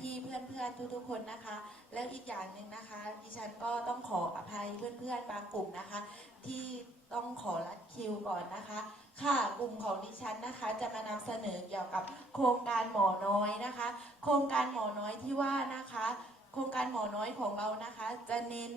พี่ๆเพื่อนๆทุกๆคนนะคะ แล้วอีกอย่างหนึ่งนะคะดิฉันก็ต้องขออภัยเพื่อนๆบางกลุ่มนะคะ ที่ต้องขอรัดคิวก่อนนะคะ ค่ะกลุ่มของดิฉันนะคะจะมานำเสนอเกี่ยวกับโครงการหมอน้อยนะคะ โครงการหมอน้อยที่ว่านะคะ โครงการหมอน้อยของเรานะคะ จะเน้น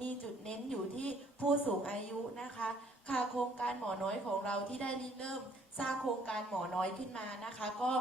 มีจุดเน้นอยู่ที่ผู้สูงอายุนะคะ ค่ะโครงการหมอน้อยของเราที่ได้ริเริ่มสร้างโครงการหมอน้อยขึ้นมานะคะ ก็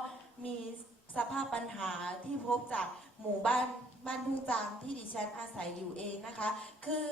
มี สภาพปัญหาที่พบจากหมู่บ้านบ้านทุ่งจามที่ดิฉันอาศัยอยู่เองนะคะ คือ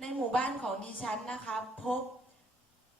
ในหมู่บ้านของดิฉันนะคะพบ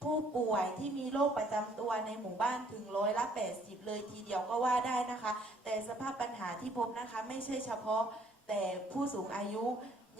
ผู้ป่วยที่มีโรคประจำตัวในหมู่บ้านถึงร้อยละ 80 เลยทีเดียวก็ว่าได้นะคะ แต่สภาพปัญหาที่พบนะคะไม่ใช่เฉพาะแต่ผู้สูงอายุ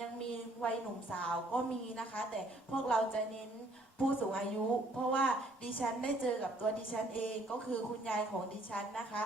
ยังมีวัยหนุ่มสาวก็มีนะคะ แต่พวกเราจะเน้นผู้สูงอายุ เพราะว่าดิฉันได้เจอกับตัวดิฉันเองก็คือคุณยายของดิฉันนะคะ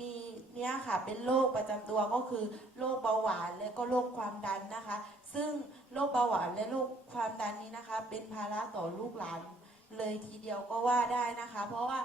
มีเนี่ยค่ะเป็นโรคประจำตัวก็คือโรคเบาหวานและก็โรคความดันนะคะ ซึ่งโรคเบาหวานและโรคความดันนี้นะคะ เป็นภาระต่อลูกหลานเลยทีเดียวก็ว่าได้นะคะ เพราะว่า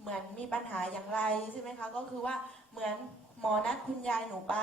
เหมือนมีปัญหาอย่างไรใช่ไหมคะก็คือว่าเหมือนหมอนัดคุณยายหนูไป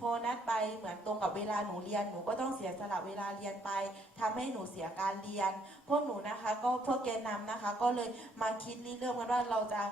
พอนัดไปเหมือนตรงกับเวลาหนูเรียนหนูก็ต้องเสียสละเวลาเรียนไปทำให้หนูเสียการเรียน พวกหนูนะคะ ก็พวกแกนนำนะคะ ก็เลยมาคิดเริ่มกันว่าเราจะ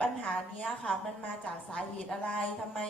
ปัญหานี้ค่ะ มันมาจากสาเหตุอะไรทำไม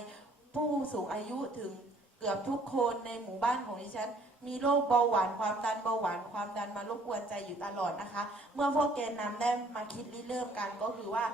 ผู้สูงอายุถึงเกือบทุกคนในหมู่บ้านของดิฉัน มีโรคเบาหวานความดันเบาหวานความดันมารบกวนใจอยู่ตลอดนะคะ เมื่อพวกแกนนำได้มาคิดริเริ่มกันก็คือว่า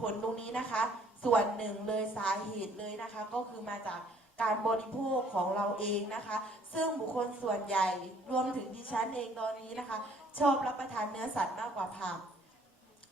ผลตรงนี้นะคะ ส่วนหนึ่งเลยสาเหตุเลยนะคะ ก็คือมาจากการบริโภคของเราเองนะคะ ซึ่งบุคคลส่วนใหญ่รวมถึงดิฉันเองตอนนี้นะคะ ชอบรับประทานเนื้อสัตว์มากกว่าผัก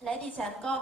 และดิฉันก็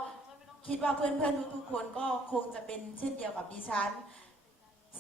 คิดว่าเพื่อนๆทุกๆคนก็คงจะเป็นเช่นเดียวกับดิฉัน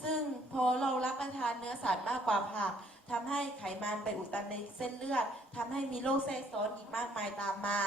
ซึ่งพอเรารับประทานเนื้อสัตว์มากกว่าผักทำให้ไขมันไปอุดตันในเส้นเลือดทำให้มีโรคแทรกซ้อนอีกมากมายตามมา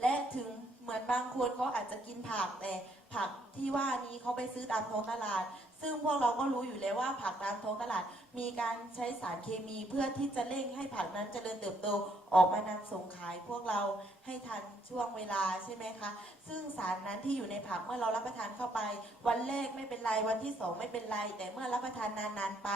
และถึงเหมือนบางคนเขาอาจจะกินผักแต่ผักที่ว่านี้เขาไปซื้อตามท้องตลาด ซึ่งพวกเราก็รู้อยู่แล้วว่าผักตามท้องตลาด มีการใช้สารเคมีเพื่อที่จะเร่งให้ผักนั้นเจริญเติบโตออกมานำส่งขาย พวกเราให้ทันช่วงเวลาใช่ไหมคะ ซึ่งสารนั้นที่อยู่ในผักเมื่อเรารับประทานเข้าไป วันแรกไม่เป็นไรวันที่สองไม่เป็นไร แต่เมื่อรับประทานนานๆไป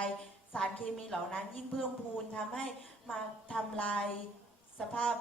สารเคมีเหล่านั้นยิ่งเพิ่มพูนทำให้มาทำลายสภาพ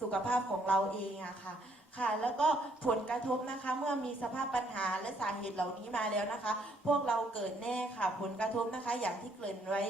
สุขภาพของเราเองอะค่ะ ค่ะ แล้วก็ผลกระทบนะคะ เมื่อมีสภาพปัญหาและสาเหตุเหล่านี้มาแล้วนะคะ พวกเราเกิดแน่ค่ะ ผลกระทบนะคะ อย่างที่เกริ่นไว้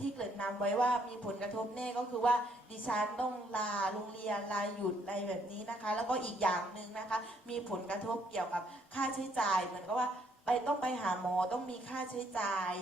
ที่เกริ่นนำไว้ว่ามีผลกระทบแน่ก็คือว่าดิฉันต้องลาโรงเรียนลาหยุดอะไรแบบนี้นะคะ แล้วก็อีกอย่างหนึ่งนะคะ มีผลกระทบเกี่ยวกับค่าใช้จ่าย เหมือนกับว่าไปต้องไปหาหมอต้องมีค่าใช้จ่าย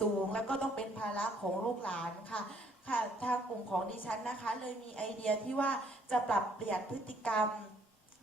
สูง แล้วก็ต้องเป็นภาระของลูกหลานค่ะค่ะทางกลุ่มของดิฉันนะคะ เลยมีไอเดียที่ว่าจะปรับเปลี่ยนพฤติกรรม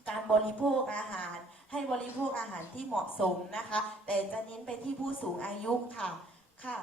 การบริโภคอาหาร ให้บริโภคอาหารที่เหมาะสมนะคะ แต่จะเน้นไปที่ผู้สูงอายุค่ะค่ะ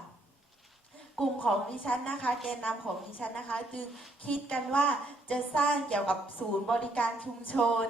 กลุ่มของดิฉันนะคะแกนนำของดิฉันนะคะ จึงคิดกันว่าจะสร้างเกี่ยวกับศูนย์บริการชุมชน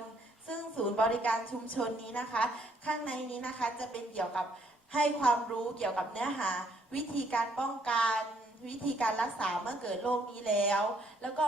ซึ่งศูนย์บริการชุมชนนี้นะคะ ข้างในนี้นะคะจะเป็นเกี่ยวกับให้ความรู้เกี่ยวกับเนื้อหา วิธีการป้องกันวิธีการรักษาเมื่อเกิดโรคนี้แล้ว แล้วก็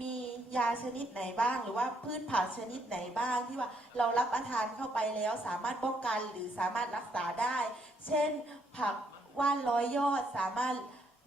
มียาชนิดไหนบ้าง หรือว่าพืชผักชนิดไหนบ้างที่ว่าเรารับประทานเข้าไปแล้วสามารถป้องกันหรือสามารถรักษาได้ เช่น ผักว่านร้อยยอดสามารถ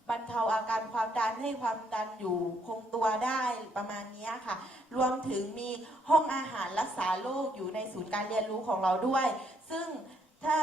บรรเทาอาการความดันให้ความดันอยู่คงตัวได้ประมาณนี้ค่ะ รวมถึงมีห้องอาหารรักษาโรคอยู่ในศูนย์การเรียนรู้ของเราด้วย ซึ่งถ้า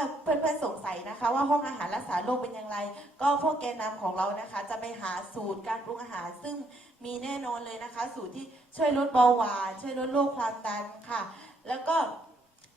ยนะคะ ว่าห้องอาหารรักษาโรคเป็นอย่างไร ก็พวกแกนนำของเรานะคะ จะไปหาสูตรการปรุงอาหาร ซึ่งมีแน่นอนเลยนะคะ สูตรที่ช่วยลดเบาหวานช่วยลดโรคความดันค่ะ แล้วก็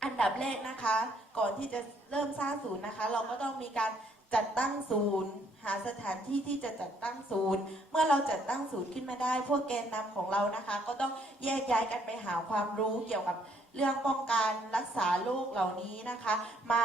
อันดับแรกนะคะ ก่อนที่จะเริ่มสร้างศูนย์นะคะ เราก็ต้องมีการจัดตั้งศูนย์ หาสถานที่ที่จะจัดตั้งศูนย์ เมื่อเราจัดตั้งศูนย์ขึ้นมาได้ พวกแกนนำของเรานะคะ ก็ต้องแยกย้ายกันไปหาความรู้เกี่ยวกับเรื่องป้องกันรักษาโรคเหล่านี้นะคะ มา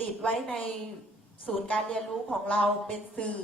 ติดไว้ในศูนย์การเรียนรู้ของเราเป็นสื่อ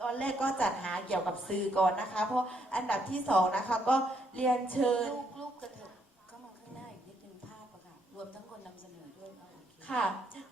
ตอนแรกก็จัดหาเกี่ยวกับสื่อก่อนนะคะ เพราะอันดับที่สองนะคะก็เรียนเชิญ ลูกลูกกระเถิบเข้ามาข้างหน้าอีกนิดนึงภาพอะค่ะรวมทั้งคนนำเสนอด้วยเอาโอเคค่ะ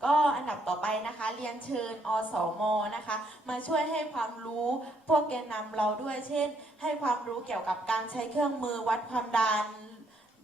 ก็อันดับต่อไปนะคะ เรียนเชิญอสมนะคะ มาช่วยให้ความรู้พวกแกนนำเราด้วย เช่น ให้ความรู้เกี่ยวกับการใช้เครื่องมือวัดความดัน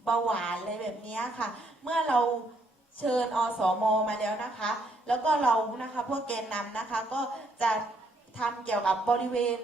เบาหวานอะไรแบบนี้ค่ะ เมื่อเรา เชิญอสมมาแล้วนะคะ แล้วก็เรานะคะพวกแกนนำนะคะก็จะทำเกี่ยวกับบริเวณ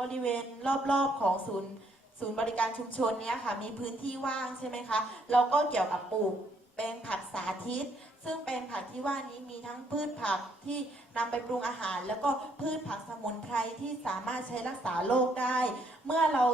บริเวณรอบๆของศูนย์ศูนย์บริการชุมชนเนี้ยค่ะมีพื้นที่ว่างใช่ไหมคะเราก็เกี่ยวกับปลูกแปลงผักสาธิต ซึ่งแปลงผักที่ว่านี้มีทั้งพืชผักที่นำไปปรุงอาหาร แล้วก็พืชผักสมุนไพรที่สามารถใช้รักษาโรคได้ เมื่อเรา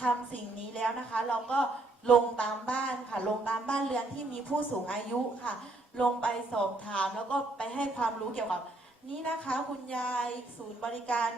ทำสิ่งนี้แล้วนะคะ เราก็ ลงตามบ้านค่ะ ลงตามบ้านเรือนที่มีผู้สูงอายุค่ะ ลงไปสอบถามแล้วก็ไปให้ความรู้เกี่ยวกับ นี่นะคะคุณยายศูนย์บริการ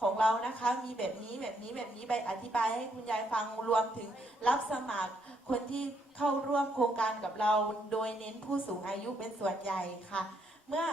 ของเรานะคะ มีแบบนี้แบบนี้แบบนี้ไปอธิบายให้คุณยายฟังรวมถึงรับสมัครคนที่เข้าร่วมโครงการกับเรา โดยเน้นผู้สูงอายุเป็นส่วนใหญ่ค่ะ เมื่อ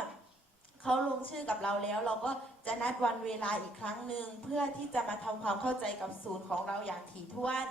เขาลงชื่อกับเราแล้ว เราก็จะนัดวันเวลาอีกครั้งหนึ่งเพื่อที่จะมาทำความเข้าใจกับศูนย์ของเราอย่างถี่ถ้วน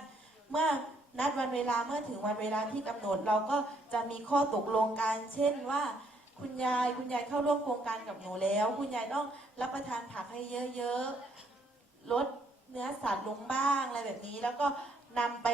เมื่อ นัดวันเวลาเมื่อถึงวันเวลาที่กำหนด เราก็จะมีข้อตกลงกัน เช่นว่า คุณยายคุณยายเข้าร่วมโครงการกับหนูแล้ว คุณยายต้องรับประทานผักให้เยอะๆลดเนื้อสัตว์ลงบ้างอะไรแบบนี้ แล้วก็นำไป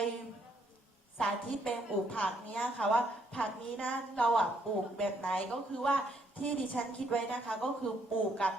สาธิตเป็นปลูกผักเนี้ยค่ะว่าผักนี้นะเราอะปลูกแบบไหนก็คือว่าที่ดิฉันคิดไว้นะคะ ก็คือปลูกกับ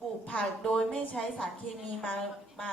ปลูกผักโดยไม่ใช้สารเคมีมามา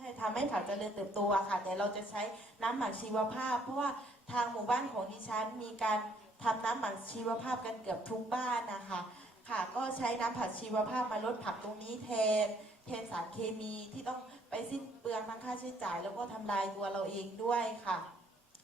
ให้ทำให้ผักเจริญเติบโตอะค่ะ แต่เราจะใช้น้ำหมักชีวภาพ เพราะว่าทางหมู่บ้านของดิฉันมีการทำน้ำหมักชีวภาพกันเกือบทุกบ้านนะคะ ค่ะ ก็ใช้น้ำผักชีวภาพมาลดผักตรงนี้แทนแทนสารเคมีที่ต้องไปสิ้นเปลืองทั้งค่าใช้จ่าย แล้วก็ทำลายตัวเราเองด้วยค่ะ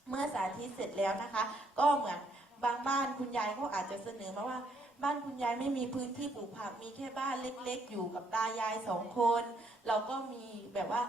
เมื่อสาธิตเสร็จแล้วนะคะ ก็เหมือนบางบ้านคุณยายก็อาจจะเสนอมาว่าบ้านคุณยายไม่มีพื้นที่ปลูกผักมีแค่บ้านเล็ก ๆ อยู่กับตายายสองคน เราก็มีแบบว่า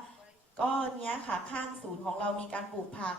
ก็เนี้ยค่ะข้างศูนย์ของเรามีการปลูกผัก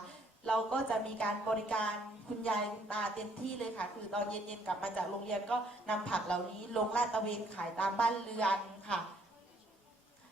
เราก็จะมีการบริการคุณยายคุณตาเต็มที่เลยค่ะ คือตอนเย็นๆกลับมาจากโรงเรียนก็นำผักเหล่านี้ลงลาดตระเวนขายตามบ้านเรือนค่ะ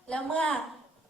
แล้วเมื่อ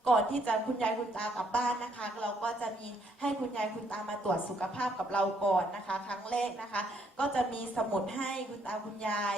ก่อนที่จะคุณยายคุณตากลับบ้านนะคะ เราก็จะมีให้คุณยายคุณตามาตรวจสุขภาพกับเราก่อนนะคะ ครั้งแรกนะคะ ก็จะมีสมุดให้คุณตาคุณยาย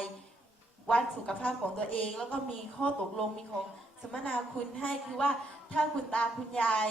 วัดสุขภาพของตัวเอง แล้วก็มีข้อตกลงมีของ สมนาคุณให้คือว่าถ้าคุณตาคุณยาย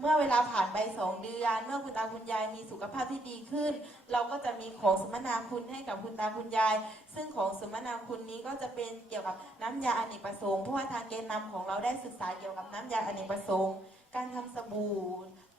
เมื่อเวลาผ่านไปสองเดือน เมื่อคุณตาคุณยายมีสุขภาพที่ดีขึ้น เราก็จะมีของสมนาคุณให้กับคุณตาคุณยาย ซึ่งของสมนาคุณนี้ก็จะเป็นเกี่ยวกับน้ำยาอเนกประสงค์เพราะว่าทางแกนนำของเราได้ศึกษาเกี่ยวกับน้ำยาอเนกประสงค์การทำสบู่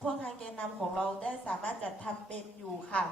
พวกทางแกนนำของเราได้สามารถจัดทำเป็นอยู่ค่ะ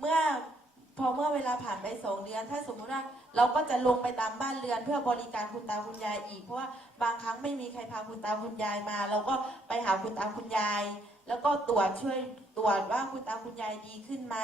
เมื่อพอเมื่อเวลาผ่านไปสองเดือน ถ้าสมม ติว่าเราก็จะลงไปตามบ้านเรือนเพื่อบริการคุณตาคุณยายอีก เพราะว่าบางครั้งไม่มีใครพาคุณตาคุณยายมา เราก็ไปหาคุณตาคุณยาย แล้วก็ตรวจช่วยตรวจว่าคุณตาคุณยายดีขึ้นไหม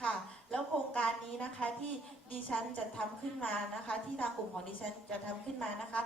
ค่ะ แล้วโครงการนี้นะคะที่ดิฉันจะทำขึ้นมานะคะ ที่ทางกลุ่มของดิฉันจะทำขึ้นมานะคะ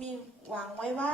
มีหวังไว้ว่า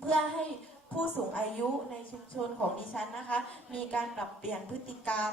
เพื่อให้ผู้สูงอายุในชุมชนของดิฉันนะคะ มีการปรับเปลี่ยนพฤติกรรม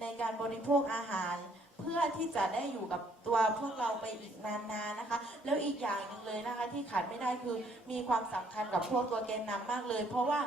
ในการบริโภคอาหาร เพื่อที่จะได้อยู่กับตัวพวกเราไปอีกนานๆนะคะ แล้วอีกอย่างหนึ่งเลยนะคะ ที่ขาดไม่ได้คือมีความสำคัญกับพวกตัวแกนนำมากเลย เพราะว่า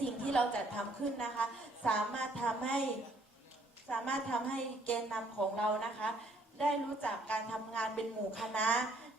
สิ่งที่เราจะทำขึ้นนะคะ สามารถทำให้ สามารถทำให้แกนนำของเรานะคะ ได้รู้จักการทำงานเป็นหมู่คณะ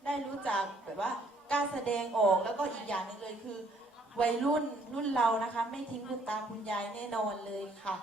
ได้รู้จักแบบว่าการแสดงออกแล้วก็อีกอย่างหนึ่งเลยคือ วัยรุ่นรุ่นเรานะคะ ไม่ทิ้งคุณตาคุณยายแน่นอนเลยค่ะ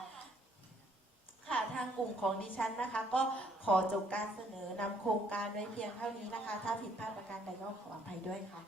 ค่ะทางกลุ่มของดิฉันนะคะ ก็ขอจบการเสนอนำโครงการไว้เพียงเท่านี้นะคะ ถ้าผิดพลาดประการใดก็ขออภัยด้วยค่ะ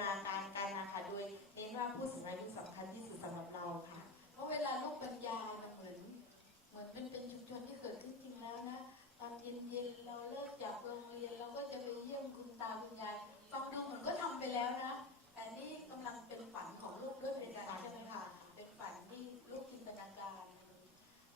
ณาการกันนะคะ โดยเน้นว่าผู้สูงอายุสำคัญที่สุดสำหรับเราค่ะ เพราะเวลาลูกบรรยายมันเหมือน เหมือนมันเป็นชุมชนที่เกิดขึ้นจริงแล้วนะ ตอนเย็นๆเราเลิกจากโรงเรียนเราก็จะไปเยี่ยมคุณตาคุณยายฟังดูเหมือนก็ทำไปแล้วนะ แต่นี่กำลังเป็นฝันของลูกด้วยเป็นการใช่ไหมคะเป็นฝันที่ลูกจินตนาการ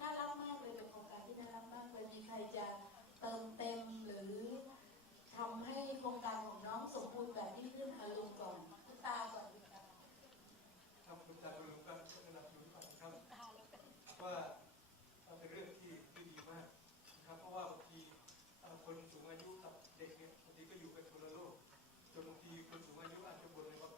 น่ารักมากเลยเป็นโครงการที่น่ารักมากเลยมีใครจะเติมเต็มหรือทำให้โครงการของน้องสมบูรณ์แบบที่ขึ้นมาลุงก่อนคุณตาก่อนคุณตา ครับคุณตาคุณลุงครับ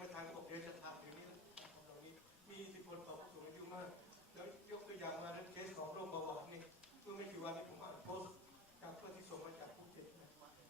มาทางบอกเดี๋ยวจะทำเดี๋ยวนี้ของเรานี้มีอิทธิพลต่อผู้สูงอายุมาก แล้วยกตัวอย่างมาในเคสของโรคเบาหวานนี่เมื่อไม่กี่วันนี้ผมอ่านโพสต์จากเพื่อนที่ส่งมาจากภูเก็ต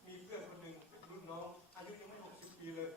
มีเพื่อนคนหนึ่งเป็นรุ่นน้อง อายุยังไม่ 60 ปีเลย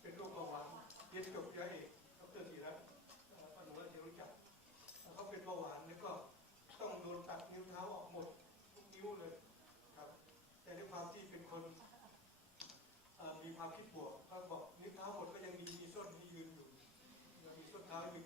เป็นโรคเบาหวานเรียนจบยาเอกดรธีรัตน์เอ่อปนุรัตน์รู้จักเขาเป็นเบาหวานแล้วก็ต้องโดนตัดนิ้วเท้าออกหมดทุกนิ้วเลยครับ แต่ด้วยความที่เป็นคนมีความคิดบวกก็บอกนิ้วเท้าหมดก็ยังมีมีส้นที่ยืนอยู่ ยังมี